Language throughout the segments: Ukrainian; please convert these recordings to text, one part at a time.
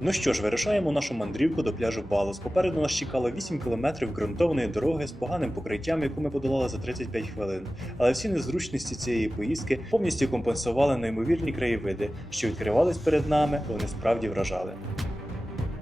Ну що ж, вирушаємо нашу мандрівку до пляжу Балос. Попереду нас чекало 8 кілометрів ґрунтовної дороги з поганим покриттям, яку ми подолали за 35 хвилин. Але всі незручності цієї поїздки повністю компенсували неймовірні краєвиди, що відкривались перед нами, вони справді вражали.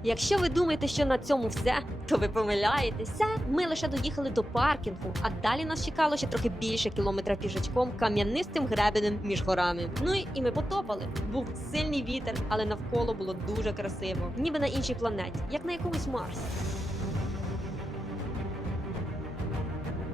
Якщо ви думаєте, що на цьому все, то ви помиляєтеся. Ми лише доїхали до паркінгу, а далі нас чекало ще трохи більше кілометра пішечком кам'янистим гребенем між горами. Ну і ми потопали. Був сильний вітер, але навколо було дуже красиво, ніби на іншій планеті, як на якомусь Марсі.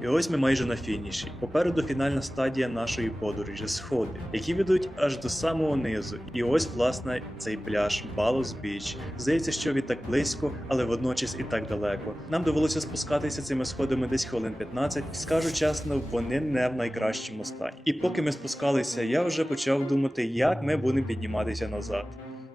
І ось ми майже на фініші. Попереду фінальна стадія нашої подорожі сходи, які ведуть аж до самого низу. І ось, власне, цей пляж Балос Біч. Здається, що він так близько, але водночас і так далеко. Нам довелося спускатися цими сходами десь хвилин 15. Скажу чесно, вони не в найкращому стані. І поки ми спускалися, я вже почав думати, як ми будемо підніматися назад.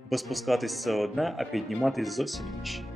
Бо спускатись це одне, а підніматись зовсім інше.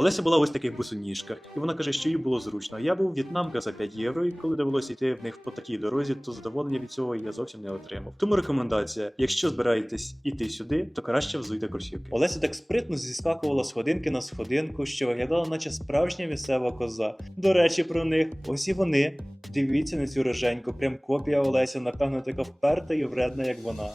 Олеся була ось таких босоніжках, і вона каже, що їй було зручно. Я був в'єтнамка за 5 євро, і коли довелося йти в них по такій дорозі, то задоволення від цього я зовсім не отримав. Тому рекомендація: якщо збираєтесь іти сюди, то краще взуйте кросівки. Олеся так спритно зіскакувала з годинки на сходинку, що виглядала, наче справжня місцева коза. До речі, про них ось і вони. Дивіться на цю роженьку, прям копія Олеся, напевно, така вперта і вредна, як вона.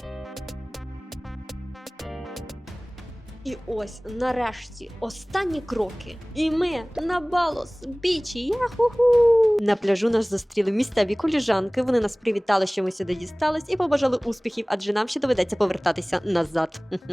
І ось нарешті останні кроки. І ми на балос бічі. Яху-ху! На пляжу нас зустріли місцеві коліжанки. Вони нас привітали, що ми сюди дістались, і побажали успіхів, адже нам ще доведеться повертатися назад.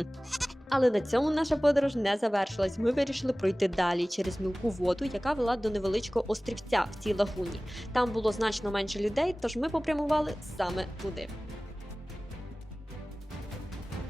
Але на цьому наша подорож не завершилась. Ми вирішили пройти далі через мілку воду, яка вела до невеличкого острівця в цій лагуні. Там було значно менше людей, тож ми попрямували саме туди.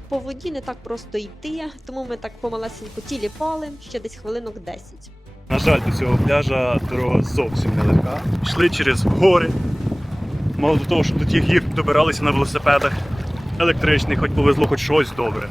По воді не так просто йти, тому ми так помалесенько тіліпали ще десь хвилинок 10. На жаль, до цього пляжа дорога зовсім не легка. Йшли через гори. Мало до того, що до тих гір добиралися на велосипедах електричних, хоч повезло хоч щось добре.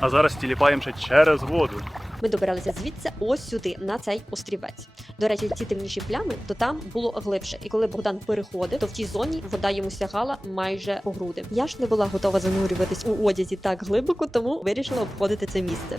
А зараз тіліпаємо ще через воду. Ми добиралися звідси ось сюди, на цей острівець. До речі, ці темніші плями, то там було глибше. І коли Богдан переходив, то в тій зоні вода йому сягала майже по груди. Я ж не була готова занурюватись у одязі так глибоко, тому вирішила обходити це місце.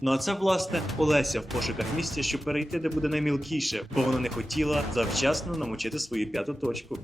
Ну а це власне Олеся в пошуках місця, щоб перейти, де буде наймілкіше, бо вона не хотіла завчасно намочити свою п'яту точку.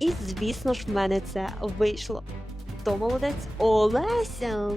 І звісно ж, в мене це вийшло. То молодець Олеся.